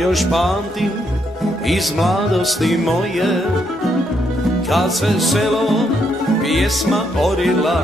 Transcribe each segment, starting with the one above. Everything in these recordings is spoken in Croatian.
Još pamtim iz mladosti moje Kad se selo pjesma orila.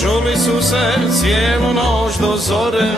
Čuli su se cijelu noć do zore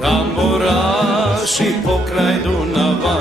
Tamburaši pokraj Dunava.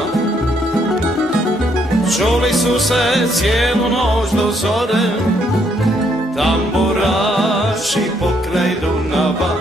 Čuli su se cijelu noć do zore Tamburaši pokraj Dunava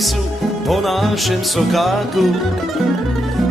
Su po našem sokaku.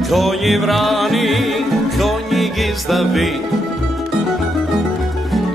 Konji vrani, konji gizdavi.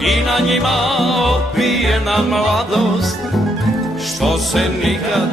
I na njima opijena mladost Što se nikad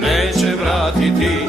neće vratiti.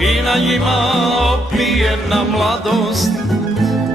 I na njima opijena mladost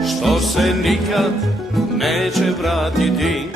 Što se nikad neće vratiti.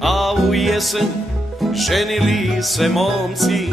A u jesen ženili se momci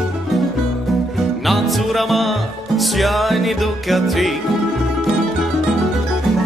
Na curama sjajni dukati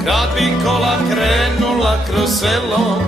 Kad bi kola krenula kroz selo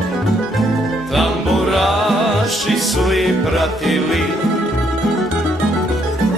Tamburaši su i pratili.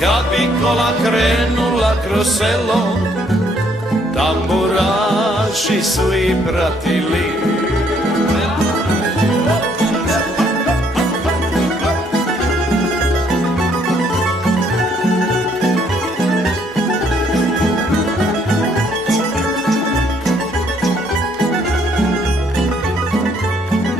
Kad bi kola krenula kroz selo Tamburaši su i pratili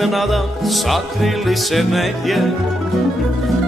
Iznenada sakrili se negdje.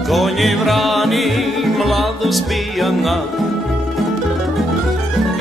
Konji vrani mladost pijana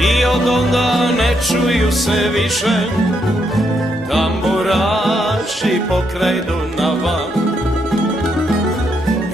I od onda ne čuju se više Tamburaši pokraj Dunava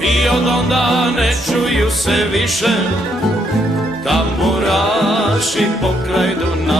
I od onda ne čuju se više Tamburaši pokraj Dunava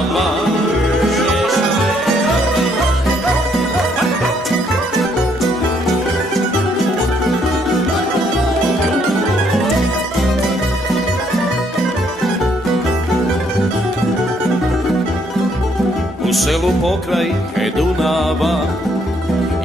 selu pokraj Dunava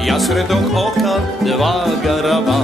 Ja sredog oka dva garava.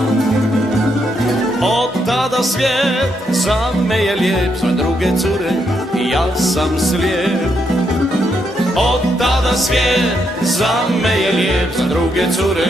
Od tada svijet za me je lijep Za druge cure ja sam slijep. Od tada svijet za me je lijep Za druge cure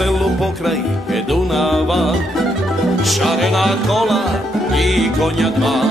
u selu pokraj Dunava Šarena kola i konja dva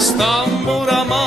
S tamburama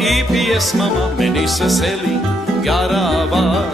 i pjesmama meni se seli garava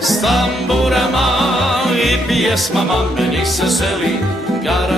S tamburama i pjesmama meni se seli garava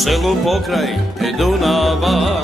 selu pokraj Dunava.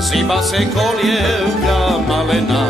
Zima se kolijevka malena.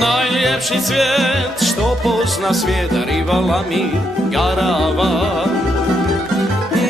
Najljepši cvijet što pozna svijet Darivala mi garava.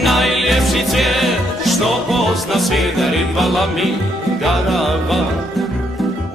Najljepši cvijet što pozna svijet Darivala mi garava.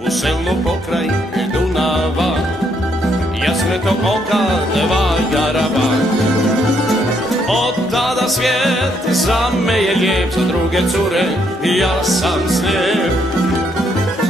U selu pokraj Dunava. Ja sretog oka dva garava. Od tada svijet za me je lijep, za druge cure ja sam slijep.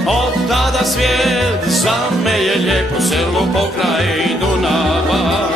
Od tada svijet za me je lijep, u selu pokraj Dunava.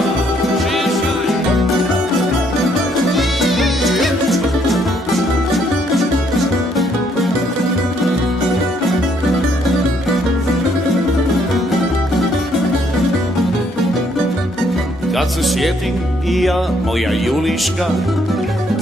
Kad se sjetim i ja, moja Juliška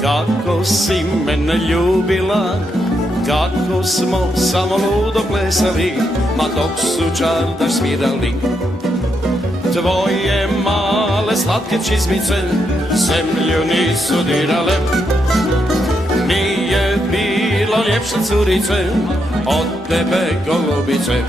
Kako si mene ljubila Kako smo samo ludo plesali Ma dok su čardaš svirali. Tvoje male slatke čizmice Zemlju nisu dirale. Nije bilo ljepše curice Od tebe golubice.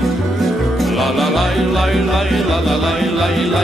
La la la la la la la la la la la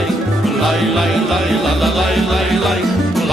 la la la la la